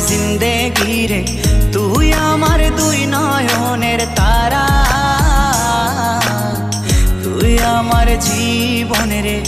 ঘিরে তুই আমার দুই নয়নের তারা। তুই আমার জীবন রে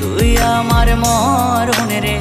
তুই আমার মরণ রে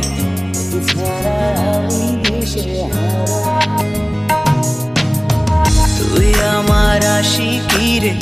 তুই আমার আশিকি রে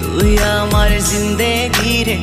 তুই আমার জিন্দেগি রে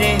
রে,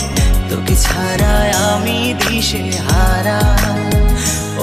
তোকে ছাড়া আমি দিশে হারা।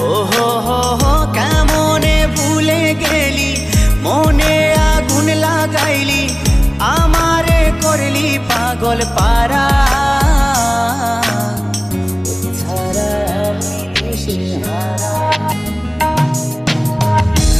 ও হো হো হো কেমনে ভুলে গেলি? মনে আগুন লাগাইলি, আমারে করলি পাগল পারা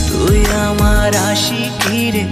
তুই আমার আশিকি রে,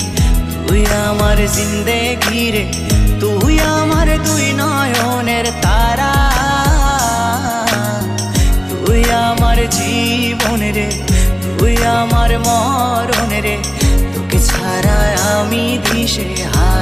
তুই আমার জিন্দেগি রে, তুই আমার মরণ রে তোকে ছাড়া আমি দিশে হারা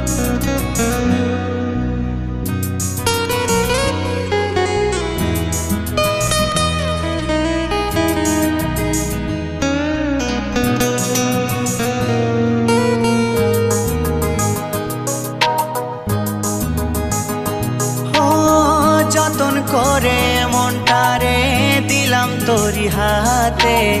হাতে,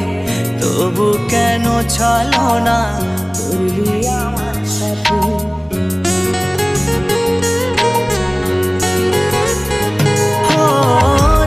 তবু কেন চলো না?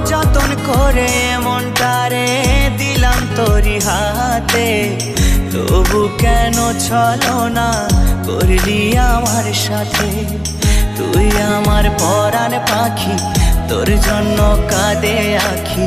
যতন করে মনটারে দিলাম তোরি হাতে, তবু কেন চলো না? করলি আমার সাথে। তুই আমার পরাণ পাখি, তোর জন্য কাঁদে আখি।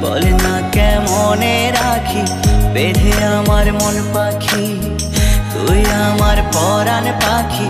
বল না কেমনে রাখি, বেঁধে আমার মন পাখি। তুই আমার পরাণ পাখি,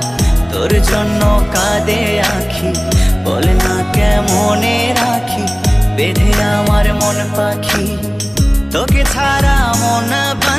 তোর জন্য কাঁদে আখি। বল না কেমনে রাখি, বেঁধে আমার মন পাখি। তোকে ছাড়া মন বঞ্জারা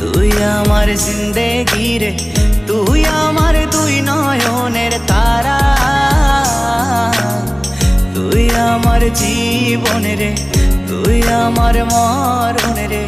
তুই আমার জিন্দেগি রে, তুই আমার দুই নয়নের তারা। তুই আমার জীবন রে, তুই আমার মরণ রে,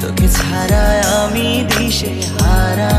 তোকে ছাড়া আমি দিশে হারা।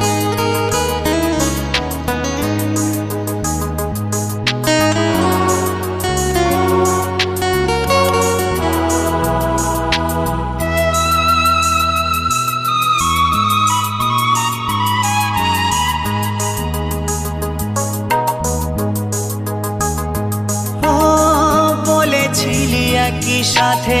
একই সাথে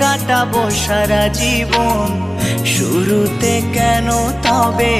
কাটাবো সারা জীবন। শুরুতে কেন তবে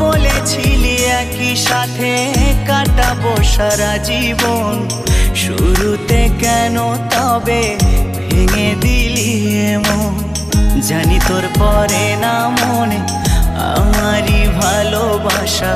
বলেছিলি একই সাথে কাটাবো সারা জীবন। শুরুতে কেন তবে ভেঙে দিলি এমন। জানি তোর পরে না মনে আমারই ভালোবাসা,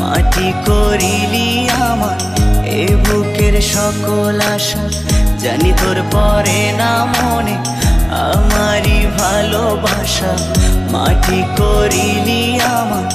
মাটি করিলি আমার এ বুকের সকল আশা। জানি তোর পরে না মনে আমারই ভালোবাসা, মাটি করিলি আমার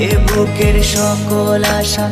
এ বুকের সকল আশা।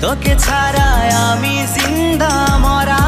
তোকে ছাড়া আমি জিন্দা মরা।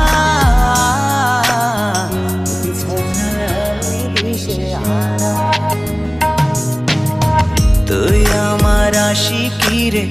রে,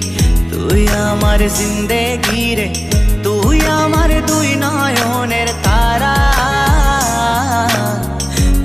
তুই আমার জিন্দেগি রে, তুই আমার দুই নয়নের তারা।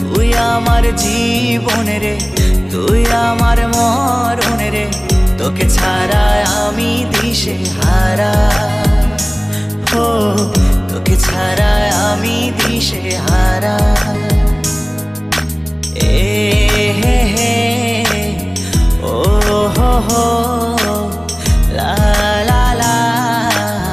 তুই আমার জীবন রে, তুই আমার মরণ রে, তোকে ছাড়া আমি দিশে হারা। ও, তোকে ছাড়া আমি দিশে হারা।